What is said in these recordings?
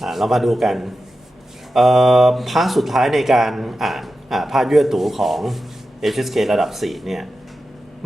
อ่าเรามาดูกันเอ่อพาร์สุดท้ายในการอ่านอ่าพาดยื่อตูของ HSK ระดับ 4 เนี่ย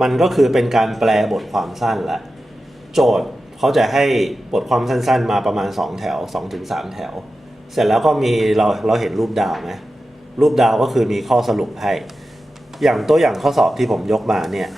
มันก็คือเป็นการแปลบทความสั้นละ โจทย์เขาจะให้บทความสั้นๆ มาประมาณ 2 แถว 2-3 แถว เสร็จแล้วก็มีเราเราเห็นรูปดาวไหมรูปดาวก็คือมีข้อสรุปให้ อย่างตัวอย่างข้อสอบที่ผมยกมาเนี่ย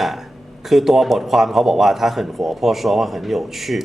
อ่า คือตัวบทความเขาบอกว่าถ้าเหินหัวพ่อชว่าเหินโยชื่อ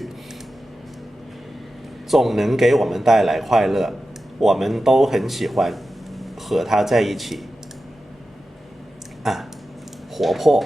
总能给我们带来快乐我们都很喜欢和他在一起。啊活泼。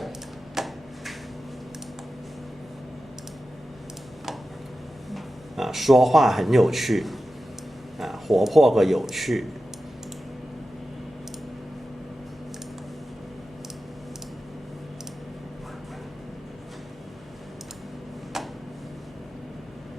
啊说话很有趣。啊活泼和有趣。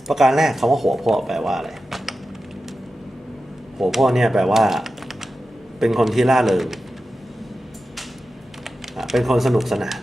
ประการแรกคำว่าหัวพ่อแปลว่าอะไร หัวพ่อเนี่ยแปลว่า เป็นคนที่ล่าเริงเป็นคนสนุกสนาน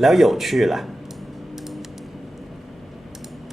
แล้วโยชื่อล่ะ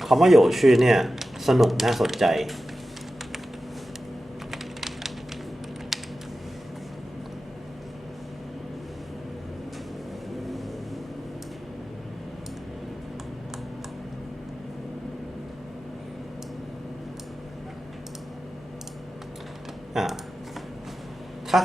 คำว่าโยชื่อเนี่ย สนุกน่าสนใจ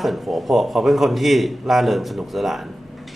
ถ้าเหินหัวพวกเขาเป็นคนที่ล่าเริงสนุกสนาน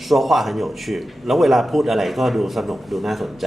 说话很有趣แล้วเวลาพูดอะไรก็ดูสนุกดูน่าสนใจ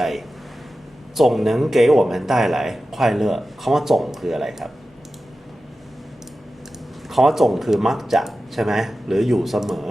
总能给我们带来快乐คำว่าจงคืออะไรครับคำว่าจงคือมักจะใช่ไหมหรืออยู่เสมอ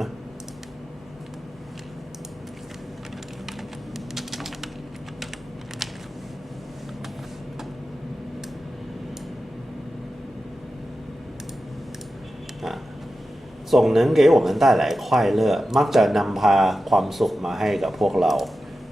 ส่งหนังเก๋我们带来快乐มักจะนำพาความสุขมาให้กับพวกเรา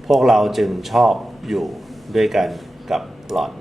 พวกเราจึงชอบอยู่ด้วยกันกับหล่อน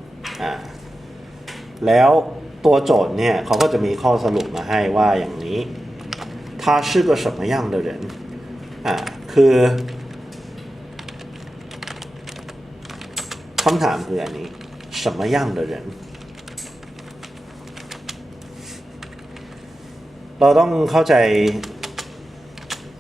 อ่าแล้วตัวโจทย์เนี่ยเขาก็จะมีข้อสรุปมาให้ว่าอย่างนี้他是个什么样的人อ่าคือคำถามคืออันนี้什么样的人 เราต้องเข้าใจ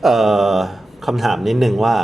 เอ่อคำถามนิดหนึ่งว่า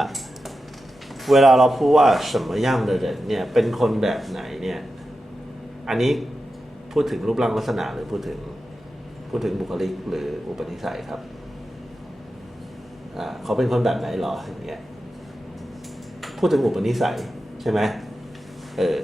เวลาเราพูดว่าสมย่างเดเดเนี่ยเป็นคนแบบไหนเนี่ย อันนี้พูดถึงรูปร่างลักษณะหรือพูดถึงพูดถึงบุคลิกหรืออุปนิสัยครับอ่าเขาเป็นคนแบบไหนหรออย่างเงี้ยพูดถึงอุปนิสัยใช่ไหมเออ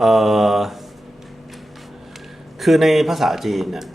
เออ คือในภาษาจีนเนี่ย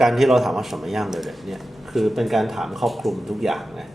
การที่เราถามว่าสมัยย่างเลยเนี่ย คือเป็นการถามครอบคลุมทุกอย่างนะ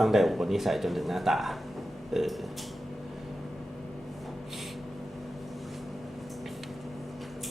ตั้งแต่อุปนิสัยจนถึงหน้าตา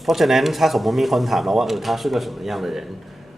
เพราะฉะนั้นถ้าสมมติมีคนถามเราว่าเออถ้าชื่อเราสมัยย่างเลย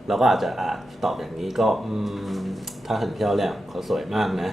เราก็อาจจะอ่าตอบอย่างนี้ก็ อืม ถ้าเห็นเที่ยวแหลมเขาสวยมากนะ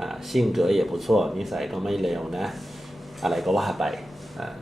อ่า ชิ่งเก๋อเย่不错นิสัยก็ไม่เลวนะ อะไรก็ว่าไป อ่า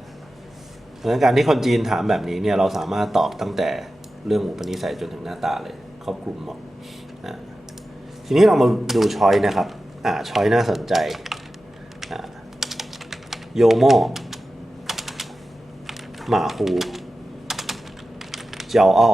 เราะฉะนั้นการที่คนจีนถามแบบนี้เนี่ยเราสามารถตอบตั้งแต่เรื่องอุปนิสัยจนถึงหน้าตาเลย ครอบคลุมหมดทีนี้เรามาดูช้อยนะครับอ่าช้อยน่าสนใจอ่าโยโมหมาฮูเจ้าอ้า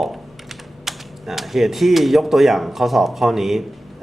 อ่าเหตุที่ยกตัวอย่างข้อสอบข้อนี้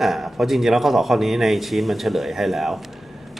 อ่าเพราะจริงๆแล้วข้อสอบข้อนี้ในชีนมันเฉลยให้แล้ว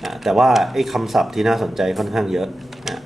อ่าแต่ว่าไอ้คำศัพท์ที่น่าสนใจค่อนข้างเยอะอ่า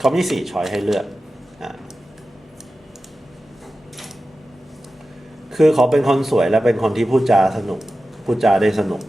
เขามีสี่ช้อยให้เลือกอคือเขาเป็นคนสวยและเป็นคนที่พูดจาสนุก พูดจาได้สนุก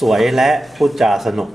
สวยและพูดจาสนุก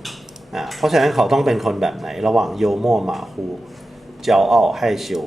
เพราะฉะนั้นเขาต้องเป็นคนแบบไหน ระหว่างโยโม่หมาฮูเจ้าอ้อให้ชิว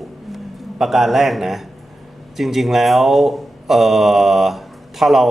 ประการแรกนะ จริง ๆแล้ว เอ่อ ถ้าเรา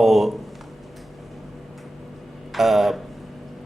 เอ่อ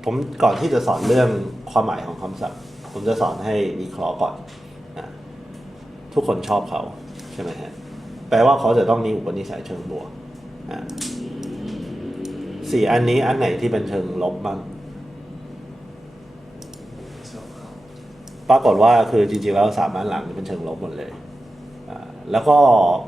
ผมก่อนที่จะสอนเรื่องความหมายของคำศัพท์ ผมจะสอนให้วิเคราะห์ก่อนอทุกคนชอบเขาใช่ไหมฮะแปลว่าเขาจะต้องมีอุปนิสัยเชิงบวกสี่อันนี้อันไหนที่เป็นเชิงลบบ้างปรากฏว่าคือจริงๆแล้วสามอันหลังเป็นเชิงลบหมดเลยแล้วก็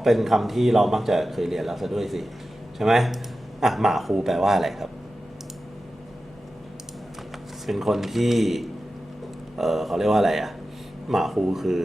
เป็นคำที่เรามักจะเคยเรียนแล้วซะด้วยสิ ใช่ไหมอะหมาคูแปลว่าอะไรครับ เป็นคนที่ เออเขาเรียกว่าอะไรอะหมาคูคือ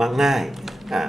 มักง่ายอะ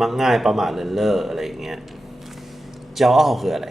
มักง่ายประมาทเลินเล่ออะไรอย่างเงี้ยเจ้าอ้อคืออะไร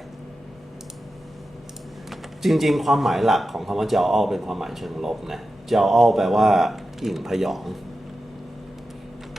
จริง ๆ ความหมายหลักของคำว่าเจ้าอ้อเป็นความหมายเชิงลบนะเจ้าอ้อแปลว่าอิ่งพยอง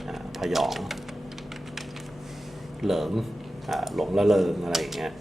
อ่าพยอง เหลิงอ่าหลงละเริงอะไรอย่างเงี้ย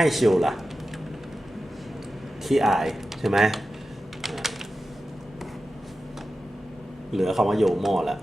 ให้ชิวล่ะขี้อายใช่ไหมเหลือคำว่าโยมอแล้ว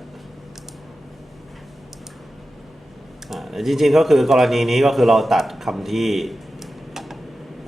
อ่าจริงๆก็คือกรณีนี้ก็คือเราตัดคำที่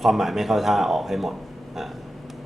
ความหมายไม่เข้าท่าออกให้หมดอ่า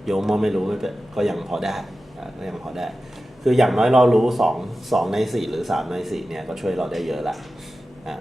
โยมอไม่รู้ไม่เป็นก็ยังพอได้อ่าก็ยังพอได้ คืออย่างน้อยเรารู้สองสองในสี่หรือสามในสี่เนี่ยก็ช่วยเราได้เยอะละอ่า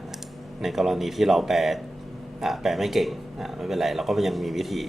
ในกรณีที่เราแปล แปลไม่เก่งไม่เป็นไรเราก็ยังมีวิธี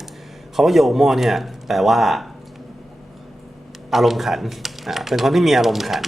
คาว่าโยมอเนี่ยแปลว่า อารมณ์ขันเป็นคนที่มีอารมณ์ขัน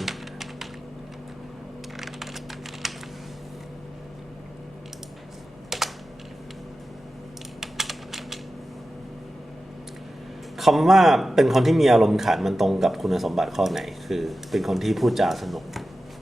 คำว่าเป็นคนที่มีอารมณ์ขันมันตรงกับคุณสมบัติข้อไหน คือ เป็นคนที่พูดจาสนุก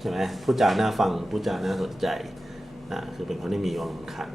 ใช่ไหมพูดจาน่าฟังพูดจาน่าสนใจอ่าคือเป็นคนที่มีอารมณ์ขัน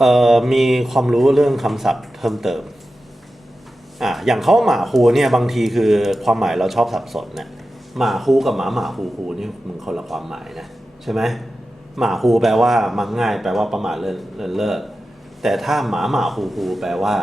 เอ่อมีความรู้เรื่องคำศัพท์เพิ่มเติมอ่าอย่างเขาหมาคูเนี่ยบางทีคือความหมายเราชอบสับสนเนี่ยหมาคูกับหมาหมาคูคูนี่มันคนละความหมายนะใช่ไหมหมาคูแปลว่ามังง่ายแปลว่าประมาทเลินเลินเล่อแต่ถ้าหมาหมาคูคูแปลว่า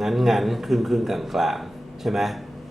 งั้นงั้นครึ่งครึ่งกลางกลางใช่ไหม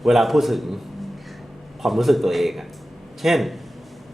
เวลาพูดถึงความรู้สึกตัวเองอะเช่น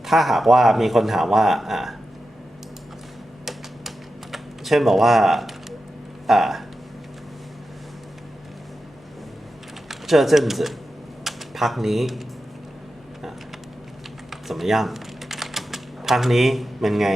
ถ้าหากว่ามีคนถามว่า อ่า เช่นบอกว่าอ่า这阵子พักนี้怎么样พักนี้มันไง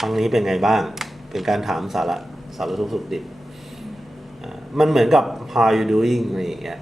พักนี้เป็นไงบ้าง เป็นการถามสาระสาระทุกสุขดิบมันเหมือนกับ how you doing อะไรอย่างเงี้ย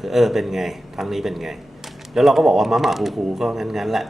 คือเออเป็นไงพักนี้เป็นไง แล้วเราก็บอกว่ามาหมาคูคูก็งั้นงั้นแหละ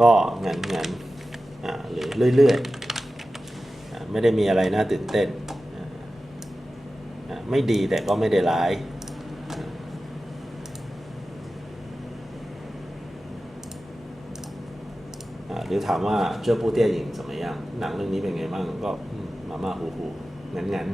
ก็เงันเงันหรือเรื่อยๆ ไม่ได้มีอะไรน่าตื่นเต้น ไม่ดีแต่ก็ไม่ได้ร้ายหรือถามว่าเจ้าผู้เตี้ยหญิงสมัยยังหนังเรื่องนี้เป็นไงบ้างก็มาม่าฮูฮูเงันเงั้น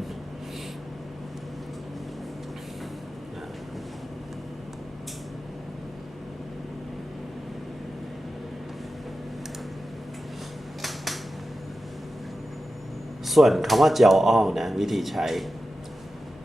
ส่วนคำว่าเจ้าอ้อนะวิธีใช้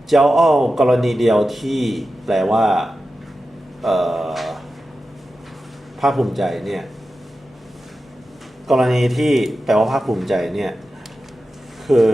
เจ้าอ้อกรณีเดียวที่แปลว่าภาคภูมิใจเนี่ย กรณีที่แปลว่าภาคภูมิใจเนี่ย คือ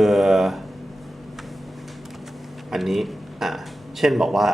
อันนี้อ่าเช่นบอกว่า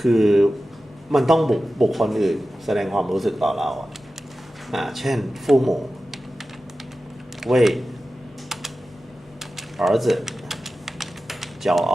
คือมันต้องบุกบุคคลอื่น แสดงความรู้สึกต่อเราอะอ่าเช่น ฟู่หมู为儿子骄傲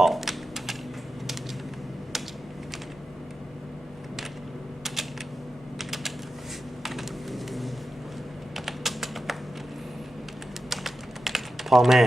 พ่อแม่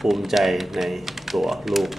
ภูมิใจในตัวลูก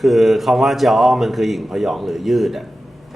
คือคำว่าเจ้าอ้อมันคือหญิงพยองหรือยืดอ่ะ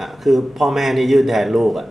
อ่ะ คือพ่อแม่นี่ยืดแทนลูกอ่ะ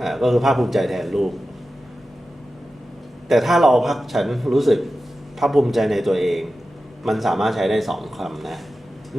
อ่า ก็คือภาคภูมิใจแทนลูก แต่ถ้าเราพักฉันรู้สึกภาคภูมิใจในตัวเอง มันสามารถใช้ได้สองคำนะ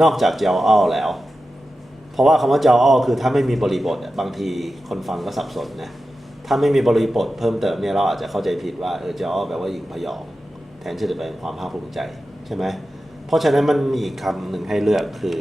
นอกจากเจ้าอ้อแล้ว เพราะว่าคำว่าเจ้าอ้อคือถ้าไม่มีบริบทอะบางทีคนฟังก็สับสนนะ ถ้าไม่มีบริบทเพิ่มเติมเนี่ยเราอาจจะเข้าใจผิดว่าเออเจ้าอ้อแปลว่าหญิงพยอง แทนที่จะเป็นความภาคภูมิใจใช่ไหม เพราะฉะนั้นมันมีอีกคำหนึ่งให้เลือกคือ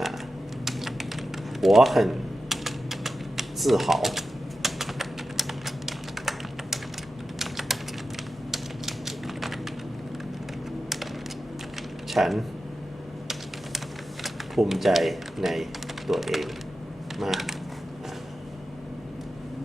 อ่า我很自豪 ฉัน ภูมิใจในตัวเองมากอ่ะ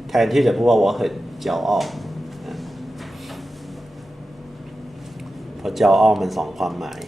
แทนที่จะพูดว่า我很骄傲อ่ะเพราะ骄傲มันสองความหมาย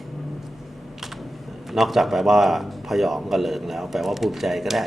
นอกจากแปลว่าพยองกับเหลิงแล้ว แปลว่าภูมิใจก็ได้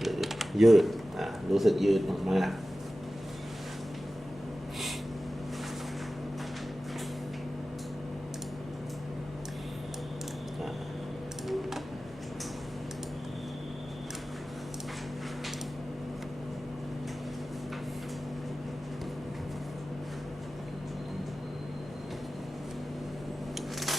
หรือยืดอ่ะรู้สึกยืดมากๆ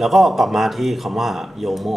แล้วก็กลับมาที่คำว่าโยโม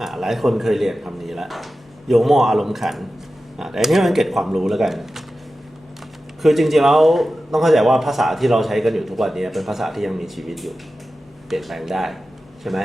อ่าหลายคนเคยเรียนคำนี้แล้วโยโมอารมณ์ขันอ่าแต่อันนี้มันเก็บความรู้แล้วกัน คือจริงๆแล้วต้องเข้าใจว่าภาษาที่เราใช้กันอยู่ทุกวันนี้เป็นภาษาที่ยังมีชีวิตอยู่ เปลี่ยนแปลงได้ใช่ไหม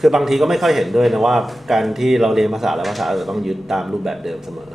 คือบางทีก็ไม่ค่อยเห็นด้วยนะว่าการที่เราเรียนภาษาแล้วภาษาเราต้องยึดตามรูปแบบเดิมเสมอ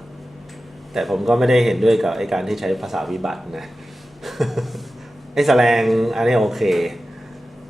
แต่ผมก็ไม่ได้เห็นด้วยกับไอการที่ใช้ภาษาวิบัตินะไอแสลงอันนี้โอเค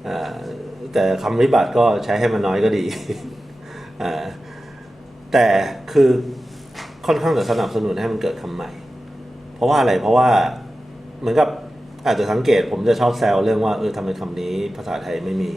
อ่า แต่คำวิบัติก็ใช้ให้มันน้อยก็ดีอ่าแต่คือค่อนข้างจะสนับสนุนให้มันเกิดคำใหม่ เพราะว่าอะไรเพราะว่าเหมือนกับอาจจะสังเกตผมจะชอบแซวเรื่องว่าเออทำไมคำนี้ภาษาไทยไม่มี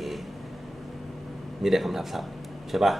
มีแต่คำทับศัพท์ใช่ปะ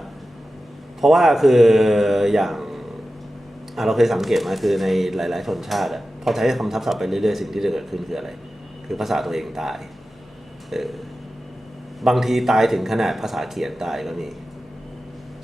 เพราะว่าคืออย่างอะเราเคยสังเกตมาคือในหลาย ๆ ชนชาติอะพอใช้คำทับศัพท์ไปเรื่อย ๆ สิ่งที่จะเกิดขึ้นคืออะไร คือภาษาตัวเองตายเออ บางทีตายถึงขนาดภาษาเขียนตายก็มี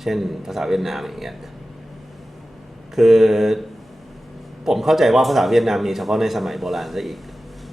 เช่นภาษาเวียดนามอย่างเงี้ย คือผมเข้าใจว่าภาษาเวียดนามมีเฉพาะในสมัยโบราณซะอีก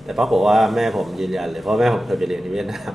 แต่ปรากฏว่าแม่ผมยืนยันเลยเพราะแม่ผมเคยไปเรียนที่เวียดนาม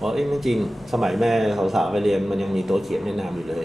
บอกเอ้ยไม่จริง สมัยแม่สาวๆไปเรียนมันยังมีตัวเขียนเวียดนามอยู่เลย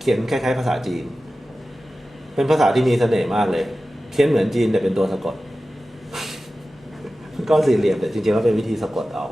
เขียนคล้ายๆภาษาจีน เป็นภาษาที่มีเสน่ห์มากเลย เขียนเหมือนจีนแต่เป็นตัวสะกด ก็สี่เหลี่ยมแต่จริงๆแล้วเป็นวิธีสะกดเอา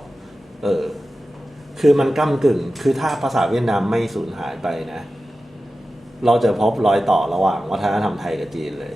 เออ คือมันก้ากึ่ง คือถ้าภาษาเวียดนามไม่สูญหายไปนะ เราจะพบรอยต่อระหว่างวัฒนธรรมไทยกับจีนเลย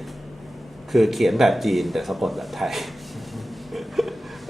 คือเขียนแบบจีนแต่สะกดแบบไทย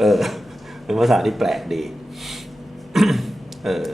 เออ เป็นภาษาที่แปลกดี เออ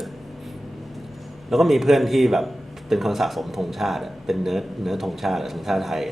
แล้วก็มีเพื่อนที่แบบเป็นคนสะสมธงชาติเป็นเนื้อเนื้อธงชาติอธงชาติไทย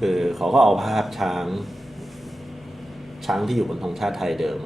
คือเขาก็เอาภาพช้าง ช้างที่อยู่บนธงชาติไทยเดิม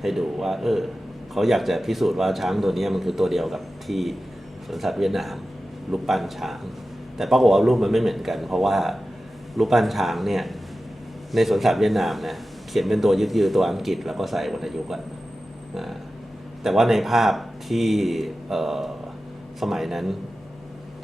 ให้ดูว่า เออ เขาอยากจะพิสูจน์ว่าช้างตัวนี้มันคือตัวเดียวกับที่สวนสัตว์เวียดนามรูปปั้นช้าง แต่ปรากฏว่ารูปมันไม่เหมือนกัน เพราะว่ารูปปั้นช้างเนี่ย ในสวนสัตว์เวียดนามนะเขียนเป็นตัวยึดยือตัวอังกฤษแล้วก็ใส่วรรณยุกต์อ่าแต่ว่าในภาพที่เสมัยนั้น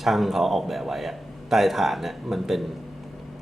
ช่างเขาออกแบบไว้อะใต้ฐานเนี่ยมันเป็น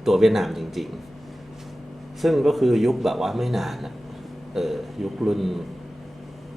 ตัวเวียดนามจริง ๆ ซึ่งก็คือยุคแบบว่าไม่นานอะเออยุครุ่น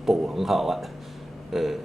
ปู่ของเขาอะเออ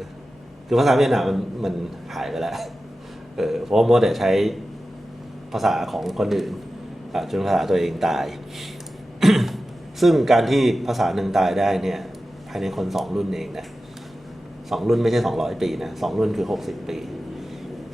คือภาษาเวียดนามมันมันหายไปแล้ว เออ เพราะว่ามัวแต่ใช้ภาษาของคนอื่นจนภาษาตัวเองตาย ซึ่งการที่ภาษาหนึ่งตายได้เนี่ย ภายในคนสองรุ่นเองนะสองรุ่นไม่ใช่สองร้อยปีนะสองรุ่นคือหกสิบปี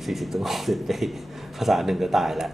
สี่สิบถึงหกสิบปี ภาษาหนึ่งก็ตายแล้ว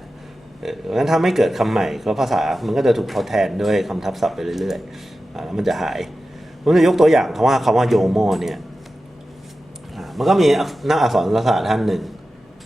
เพราะฉะนั้นถ้าไม่เกิดคำใหม่ก็ภาษามันก็จะถูกทดแทนด้วยคำทับศัพท์ไปเรื่อยๆแล้วมันจะหาย ผมจะยกตัวอย่างคำว่าคำว่าโยโมเนี่ยมันก็มีนักอักษรศาสตร์ท่านหนึ่ง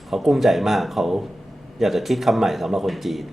เขากุ้มใจมากเขาอยากจะคิดคำใหม่สำหรับคนจีน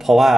เพราะว่า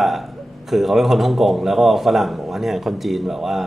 คือเขาเป็นคนฮ่องกงแล้วก็ฝรั่งบอกว่าเนี่ยคนจีนแบบว่า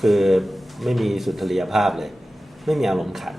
คือไม่มีสุนทรียภาพเลย ไม่มีอารมณ์ขัน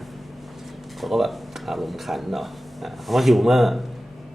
เขาก็แบบอารมณ์ขันเนาะอะคำว่าฮิวเมอร์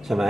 ใช่ไหม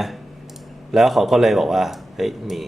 แล้วเขาก็เลยบอกว่าเฮ้ยมี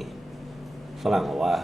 ฝรั่งบอกว่า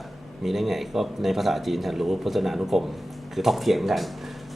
มีได้ไงก็ในภาษาจีนฉันรู้พจนานุกรมคือถกเถียงกัน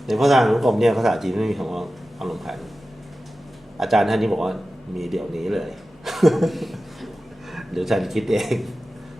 ในพจนานุกรมเนี่ยภาษาจีนไม่มีคำว่าอารมณ์ขัน อาจารย์ท่านนี้บอกว่ามีเดี๋ยวนี้เลยเดี๋ยวฉันคิดเอง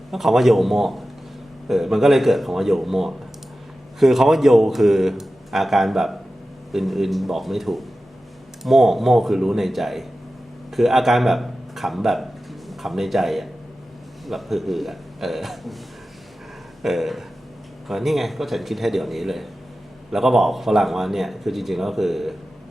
แล้วคำว่าโยโมเออมันก็เลยเกิดคำว่าโยโมคือคำว่าโยคืออาการแบบอื่นๆบอกไม่ถูกโมโมคือรู้ในใจ คืออาการแบบขำแบบคำในใจอะแบบคือๆอะเออ เออก็นี่ไงก็ฉันคิดให้เดี๋ยวนี้เลย แล้วก็บอกฝรั่งว่าเนี่ย คือจริงๆแล้วคือ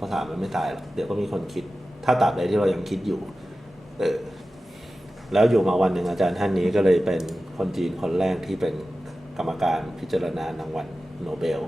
ภาษามันไม่ตายหรอกเดี๋ยวก็มีคนคิด ถ้าตราบใดที่เรายังคิดอยู่ เออ แล้วอยู่มาวันหนึ่งอาจารย์ท่านนี้ก็เลยเป็นคนจีนคนแรกที่เป็นกรรมการพิจารณารางวัลโนเบล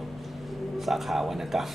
สาขาวรรณกรรม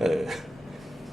เออ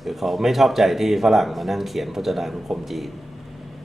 คือเขาไม่ชอบใจที่ฝรั่งมานั่งเขียนพจนานุกรมจีน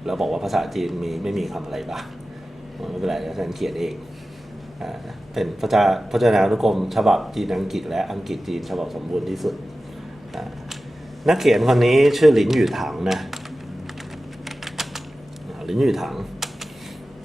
แล้วบอกว่าภาษาจีนมีไม่มีคำอะไรบ้างไม่เป็นไรอาจารย์เขียนเอง เป็นพจาพระจนานุกรม ฉบับจีนอังกฤษ และอังกฤษจีนฉบับสมบูรณ์ที่สุด นักเขียนคนนี้ชื่อหลินหยู่ถังนะหลินหยู่ถัง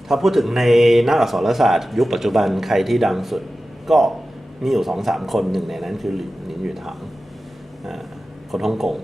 ถ้าพูดถึงในนักอักษรศาสตร์ ยุคปัจจุบันใครที่ดังสุด ก็มีอยู่สองสามคนหนึ่งในนั้นคือหลินหลินหยู่ถังคนฮ่องกง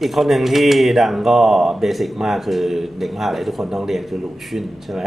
อีกคนหนึ่งที่ดังก็เบสิกมากคือเด็กมหาลัยทุกคนต้องเรียนคือหลู่ชุนใช่ไหม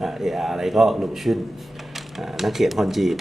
เอออะไรก็หลู่ชุนอ่านักเขียนคนจีน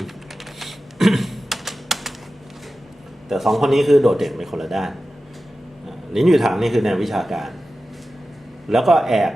แต่สองคนนี้คือโดดเด่นไปคนละด้านลินหยู่ถังนี่คือแนววิชาการ แล้วก็แอบ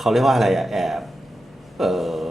เขาเรียกว่าอะไรอะแอบเออ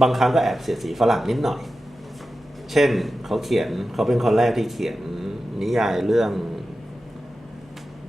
บางครั้งก็แอบเสียดสีฝรั่งนิดหน่อย เช่นเขาเขียนเขาเป็นคนแรกที่เขียนนิยายเรื่อง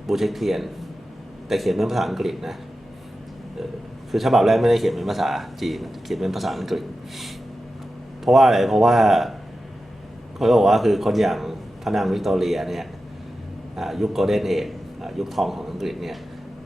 บูเชกเทียน แต่เขียนเป็นภาษาอังกฤษนะ คือฉบับแรกไม่ได้เขียนเป็นภาษาจีน เขียนเป็นภาษาอังกฤษ เพราะว่าอะไร เพราะว่าเขาบอกว่าคือคนอย่างพระนางวิกตอเรียเนี่ยยุคโกลเด้นเอจยุคทองของอังกฤษเนี่ย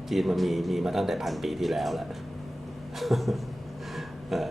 จีนมันมีมีมาตั้งแต่พันปีที่แล้วแหละ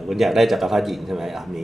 คุณอยากได้จักรพรรดิหญิงใช่ไหมอะมี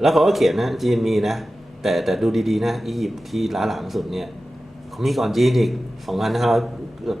แล้วเขาก็เขียนนะ จีนมีนะ แต่แต่ดูดีๆนะอียิปต์ที่ล้าหลังสุดเนี่ยเขามีก่อนจีนอีกสองพันห้าร้อยเกือบ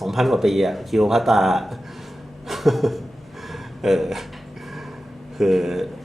สองพันกว่าปีอะคิโอพัตา เออ คือ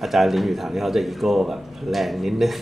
อาจารย์ลินอยู่ทางที่เขาจะอีโก้แบบแรงนิดนึง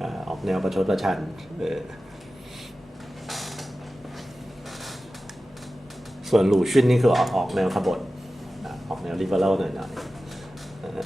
อ่าออกแนวประชดประชัน เออ ส่วนหลู่ชุนนี่คือออกออกแนวขบฏอะออกแนวริเบอรัลหน่อยๆเออ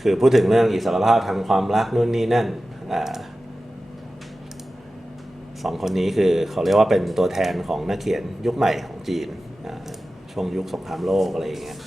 คือพูดถึงเรื่องอิสรภาพทางความรักนู่นนี่นั่น อ่า สองคนนี้คือเขาเรียกว่าเป็นตัวแทนของนักเขียนยุคใหม่ของจีนช่วงยุคสงครามโลกอะไรอย่างเงี้ย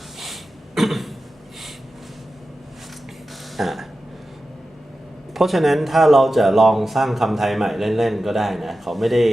เพราะฉะนั้นถ้าเราจะลองสร้างคำไทยใหม่เล่นๆก็ได้นะเขาไม่ได้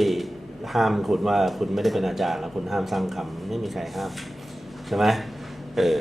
ห้ามคุณว่าคุณไม่ได้เป็นอาจารย์แล้วคุณห้ามสร้างคำไม่มีใครห้าม ใช่ไหมเออ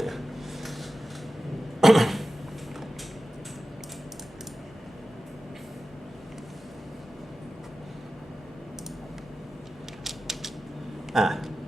อะ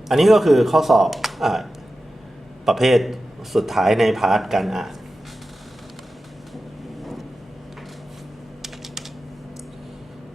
อันนี้ก็คือข้อสอบอะประเภทสุดท้ายในพาร์ทการอ่าน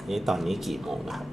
นี่ตอนนี้กี่โมงนะครับ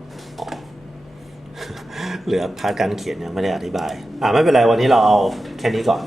เหลือพาร์ทการเขียนยังไม่ได้อธิบาย อ่าไม่เป็นไรวันนี้เราเอาแค่นี้ก่อน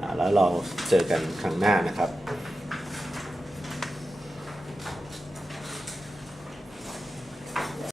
อ่าแล้วเราเจอกันครั้งหน้านะครับ